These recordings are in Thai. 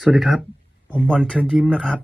สวัสดีครับ ผมบอลเชิญยิ้มนะครับ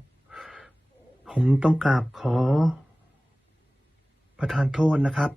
ผมต้องกราบขอ ประทานโทษนะครับ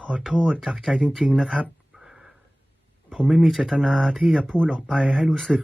ขอโทษจากใจจริง ๆนะครับ ผมไม่มีเจตนาที่จะพูดออกไปให้รู้สึก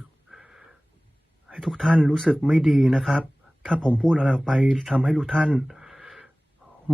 ให้ทุกท่านรู้สึกไม่ดีนะครับ ถ้าผมพูดอะไรออกไปทำให้ทุกท่าน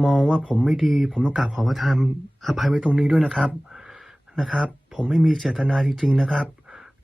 มองว่าผมไม่ดี ผมต้องกราบขอประทานอภัยไว้ตรงนี้ด้วยนะครับนะครับ ผมไม่มีเจตนาจริง ๆ นะครับ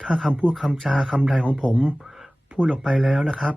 ถ้าคำพูดคำจาคำใดของผม พูดออกไปแล้วนะครับ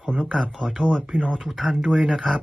ผมต้องกราบขอโทษพี่น้องทุกท่านด้วยนะครับ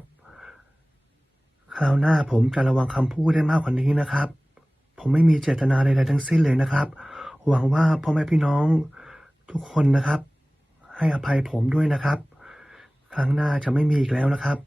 คราวหน้าผมจะระวังคำพูดได้มากกว่านี้นะครับ ผมไม่มีเจตนาใดๆทั้งสิ้นเลยนะครับ หวังว่าพ่อแม่พี่น้องทุกคนนะครับ ให้อภัยผมด้วยนะครับ ครั้งหน้าจะไม่มีอีกแล้วนะครับ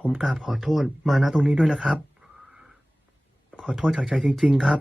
ผมกราบขอโทษมาณตรงนี้ด้วยนะครับ ขอโทษจากใจจริง ๆ ครับ